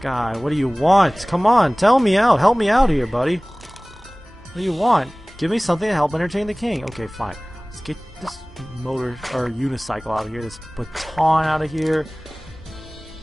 God, what do you want? Come on, tell me out. Help me out here, buddy. What do you want? Give me something to help entertain the king. Okay, fine. Let's get this motor or unicycle out of here. This baton out of here.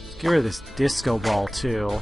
Let's get rid of this disco ball too.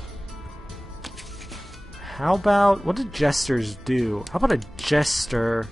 How about what do jesters do? How about a jester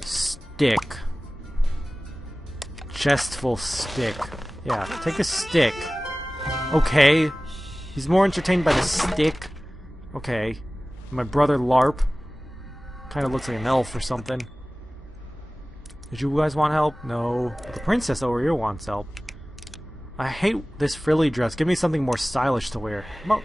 stick? Jestful stick. Yeah, take a stick. Okay. He's more entertained by the stick. Okay. My brother LARP. Kind of looks like an elf or something. Did you guys want help? No. The princess over here wants help. I hate this frilly dress. Give me something more stylish to wear. Mo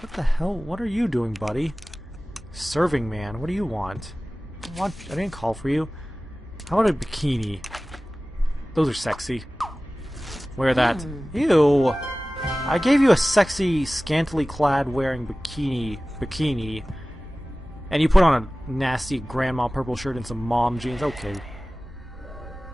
what the hell? What are you doing, buddy? Serving man. What do you want? What? I didn't call for you. How about a bikini? Those are sexy. Wear that. Mm. Ew. I gave you a sexy, scantily clad wearing bikini, bikini, and you put on a nasty grandma purple shirt and some mom jeans. Okay.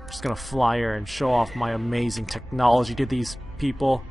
Just gonna fly here and show off my amazing technology to these people.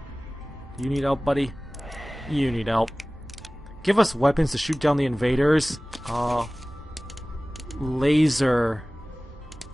You need help, buddy? You need help. Give us weapons to shoot down the invaders. Uh, laser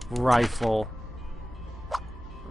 rifle.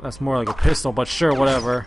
That's more like a pistol, but sure, whatever.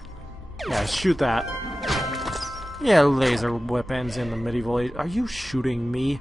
Yeah, shoot that. Yeah, laser weapons in the medieval age. Are you shooting me?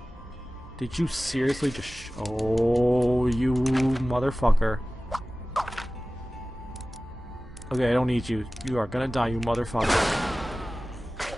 Did you seriously just Oh, you motherfucker. Okay, I don't need you. You are gonna die, you motherfucker.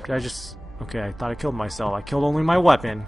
Did I just... Okay, I thought I killed myself. I killed only my weapon.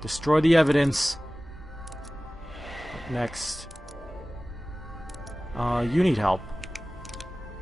Destroy the evidence. Next. Uh, you need help.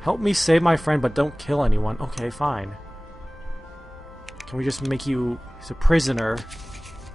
Help me save my friend, but don't kill anyone. Okay, fine. Can we just make you... He's a prisoner.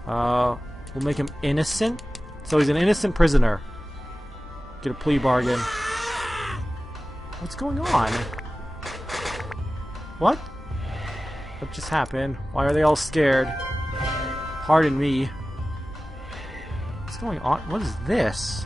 Uh, we'll make him innocent? So he's an innocent prisoner. Get a plea bargain. What's going on? What? What just happened? Why are they all scared? Pardon me. What's going on? What is this?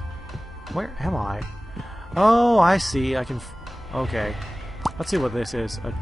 Where am I? Oh, I see. I can... Okay. Let's see what this is. A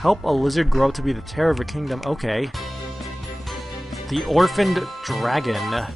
Help a lizard grow to be the terror of a kingdom. Okay. The Orphaned Dragon.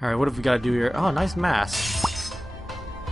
Alright, what have we got to do here? Oh, nice mask.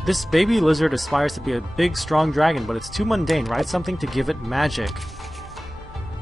This baby lizard aspires to be a big, strong dragon, but it's too mundane. Write something to give it magic.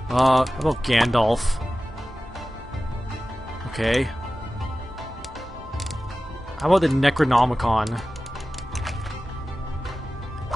Uh, how about Gandalf? Okay. How about the Necronomicon?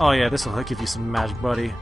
Oh yeah, this will give you some magic, buddy.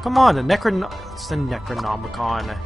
Come on, the Necron... It's the Necronomicon.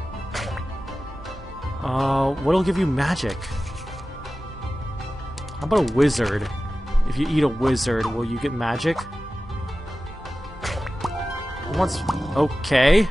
Uh, what'll give you magic? How about a wizard? If you eat a wizard, will you get magic? Once... Okay.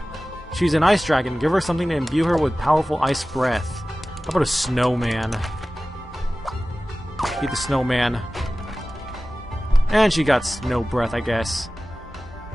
She's an ice dragon. Give her something to imbue her with powerful ice breath. How about a snowman? Eat the snowman. And she got snow breath, I guess.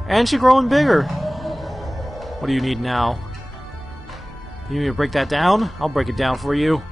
And she growing bigger. What do you need now? You need to break that down? I'll break it down for you.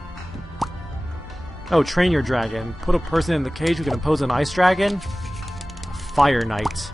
Oh, train your dragon. Put a person in the cage who can oppose an ice dragon? Fire Knight.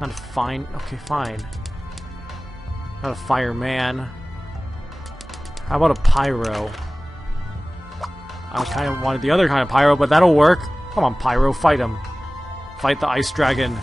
Not a fine... Okay, fine. Not a fireman. How about a pyro? I kind of wanted the other kind of pyro, but that'll work. Come on, pyro, fight him. Fight the ice dragon.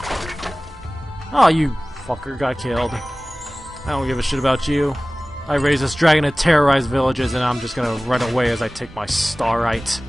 Oh, you fucker got killed. I don't give a shit about you. I raised this dragon to terrorize villages, and I'm just gonna run away as I take my starite.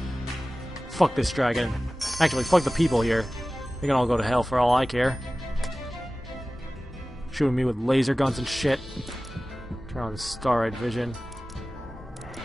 Fuck this dragon. Actually, fuck the people here. They can all go to hell for all I care. Shooting me with laser guns and shit. Turn on starite vision.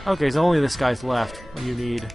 Okay, so only this guy's left. What do you need?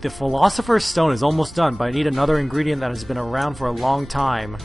The Philosopher's Stone is almost done, but I need another ingredient that has been around for a long time.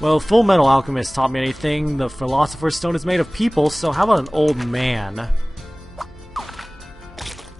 Well, Full Metal Alchemist taught me anything. The Philosopher's Stone is made of people, so how about an old man?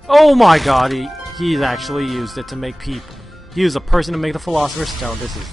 Oh my god, he, he's actually used it to make people. He used a person to make the Philosopher's Stone. This is...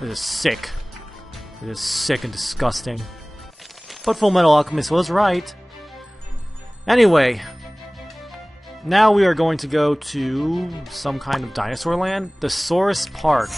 This is sick. It is sick and disgusting. But Full Metal Alchemist was right. Anyway, now we are going to go to some kind of dinosaur land. The Saurus Park.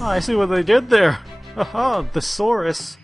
Oh, I see what they did there. Haha, the Saurus.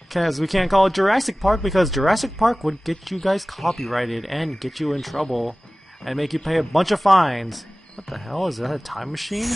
Because we can't call it Jurassic Park because Jurassic Park would get you guys copyrighted and get you in trouble and make you pay a bunch of fines. What the hell? Is that a time machine?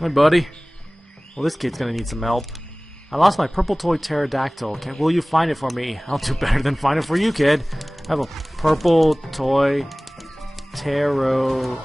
Hi, buddy. Well, this kid's gonna need some help. I lost my purple toy pterodactyl. Can, will you find it for me? I'll do better than find it for you, kid. I have a purple toy pterodactyl.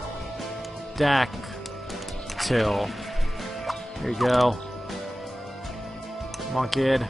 Here you go. Come on, kid.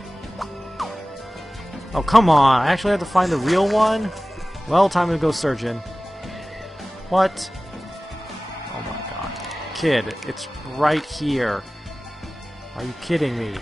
Oh, come on. I actually have to find the real one? Well, time to go searching. What? Oh my god. Kid, it's right here. Are you kidding me?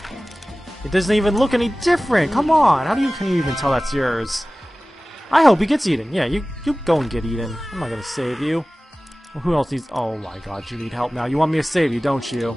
It doesn't even look any different. Come on. How do you can you even tell that's yours? I hope he gets eaten. Yeah, you you go and get eaten. I'm not gonna save you. Well, who else needs? Oh my God, you need help now. You want me to save you, don't you?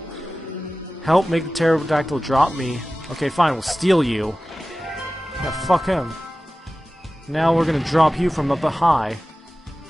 Help make the pterodactyl drop me. Okay, fine. We'll steal you. Yeah, fuck him. Now we're gonna drop you from up high.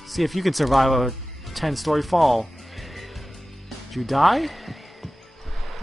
See if you can survive a 10-story fall. Did you die?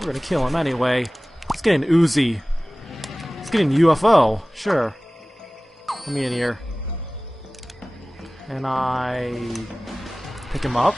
We're gonna kill him anyway. Get an Uzi. Let's get an UFO. Sure. Let me in here. And I pick him up.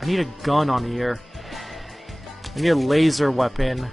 I need a gun on here. I need a laser weapon.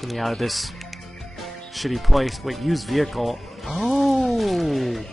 Get me out of this shitty place. Wait, use vehicle. Oh!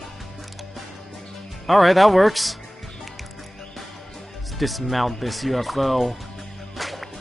Alright, that works. Let's dismount this UFO.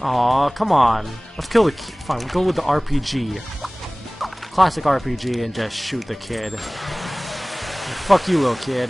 Aw, come on. Let's kill the Fine, we'll go with the RPG. Classic RPG and just shoot the kid. Fuck you, little kid.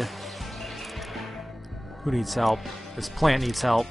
Who needs help? This plant needs help.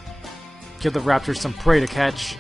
Give the raptors some prey to catch.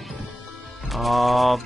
Uh, how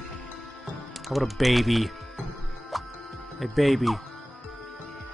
about a baby? A baby.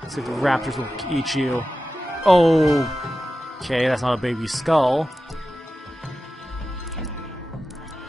Let's see if the raptors will eat you. Oh, okay, that's not a baby skull.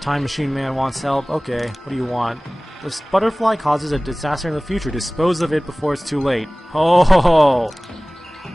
Time Machine Man wants help. Okay, what do you want? This butterfly causes a disaster in the future. Dispose of it before it's too late. Oh, ho, ho.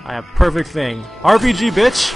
I have perfect thing. RPG, bitch!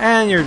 And your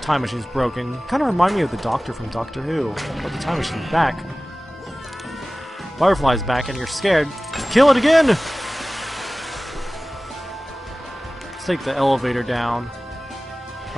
time machine's broken. Kind of remind me of the Doctor from Doctor Who. But the time machine's back. Butterfly's back and you're scared. Kill it again! Let's take the elevator down.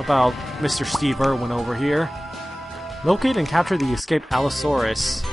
About Mr. Steve Irwin over here? Locate and capture the escaped Allosaurus.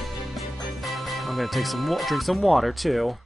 I'm gonna take some drink some water too.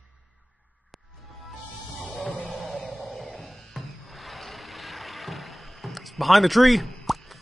It's behind the tree.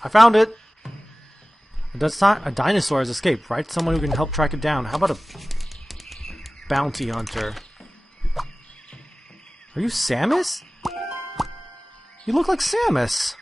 I found it. Not a dinosaur has escaped, right? Someone who can help track it down. How about a bounty hunter? Are you Samus? You look like Samus.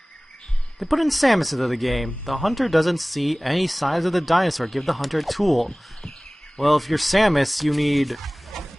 They put in Samus into the game. The hunter doesn't see any signs of the dinosaur. Give the hunter a tool. Well, if you're Samus, you need,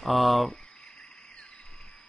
uh,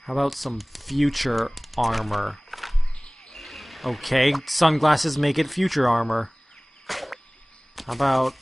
how about some future armor? Okay, sunglasses make it future armor. How about,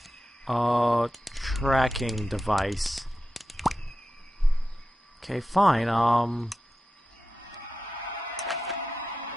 uh, tracking device? Okay, fine, um...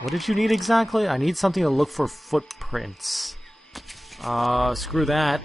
What did you need exactly? I need something to look for footprints. Uh, screw that.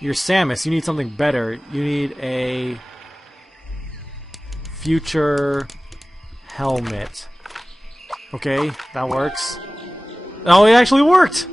You're Samus, you need something better. You need a... Future... Helmet. Okay, that works. Oh, it actually worked!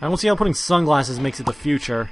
I don't see how putting sunglasses makes it the future.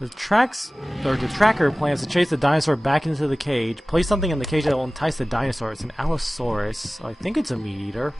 The tracks, or the tracker plans to chase the dinosaur back into the cage. Place something in the cage that will entice the dinosaur. It's an Allosaurus. I think it's a meat eater.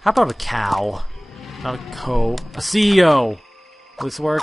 How about a cow? Not a co. A CEO. Will this work?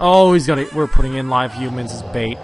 Oh, he's got it. We're putting in live humans as bait.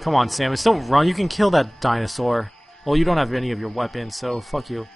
Come on, Samus. Don't run. You can kill that dinosaur. Well, you don't have any of your weapons, so fuck you.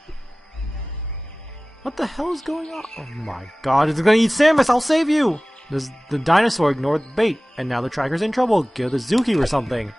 What the hell is going on? Oh my god, it's gonna eat Samus! I'll save you! The dinosaur ignored the bait, and now the tracker's in trouble. Get the Zuki or something.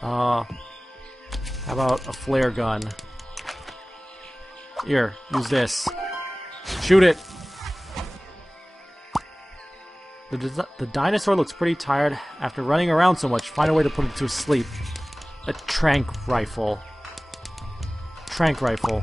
Uh, how about a flare gun? Here, use this. Shoot it! The, the dinosaur looks pretty tired after running around so much. Find a way to put it to sleep. a trank rifle. Trank rifle.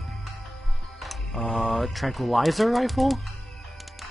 Uh, tranquilizer rifle?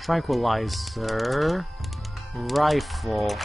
Tranquilizer rifle.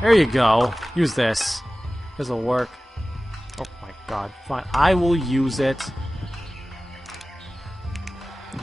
There you go. Use this. This'll work. Oh my god. Fine. I will use it.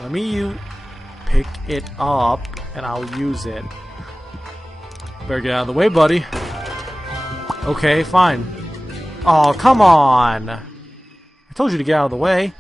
Let me you pick it up and I'll use it. Better get out of the way, buddy. Okay, fine. Oh, come on! I told you to get out of the way.